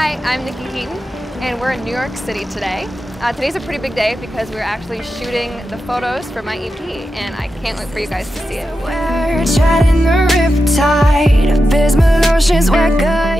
Hi, I'm Niykee Heaton, and we're in New York City today. Uh, today's a pretty big day because we're actually shooting the photos for my EP, and I can't wait for you guys to see it.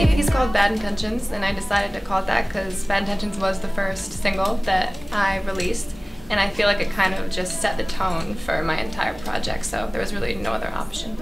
The EP's called Bad Intentions, and I decided to call it that because Bad Intentions was the first single that I released, and I feel like it kind of just set the tone for my entire project, so there was really no other option.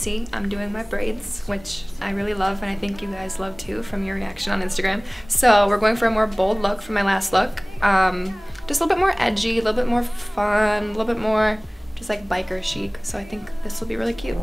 See, I'm doing my braids, which I really love and I think you guys love too from your reaction on Instagram. So we're going for a more bold look from my last look. Um, just a little bit more edgy, a little bit more fun, a little bit more just like biker chic. So I think this will be really cute.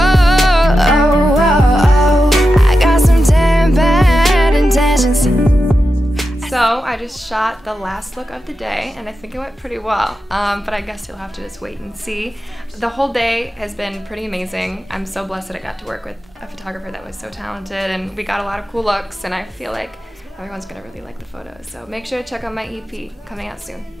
So I just shot the last look of the day and I think it went pretty well. Um, but I guess you'll have to just wait and see. The whole day has been pretty amazing. I'm so blessed that I got to work with a photographer that was so talented and we got a lot of cool looks and I feel like everyone's gonna really like the photos. So make sure to check out my EP coming out soon.